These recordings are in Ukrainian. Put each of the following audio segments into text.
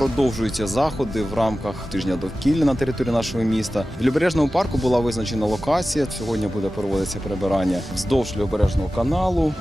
Продовжуються заходи в рамках тижня довкілля на території нашого міста. В Лівобережному парку була визначена локація. Сьогодні буде проводитися прибирання вздовж Лівобережного каналу.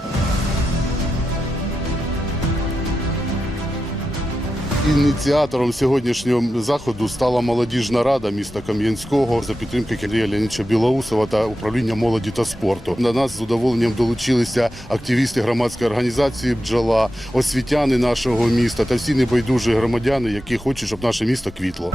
Ініціатором сьогоднішнього заходу стала молодіжна рада міста Кам'янського за підтримки Кирія Леонідовича Білоусова та управління молоді та спорту. На нас з задоволенням долучилися активісти громадської організації Бджола, освітяни нашого міста та всі небайдужі громадяни, які хочуть, щоб наше місто квітло.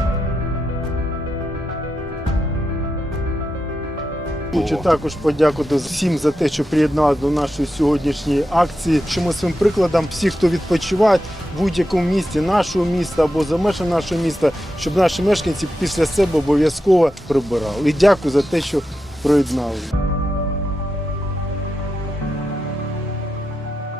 Хочу також подякувати всім за те, що приєдналися до нашої сьогоднішньої акції. Що ми своїм прикладом всі, хто відпочивають в будь-якому місті нашого міста або за межами нашого міста, щоб наші мешканці після себе обов'язково прибирали. І дякую за те, що приєдналися.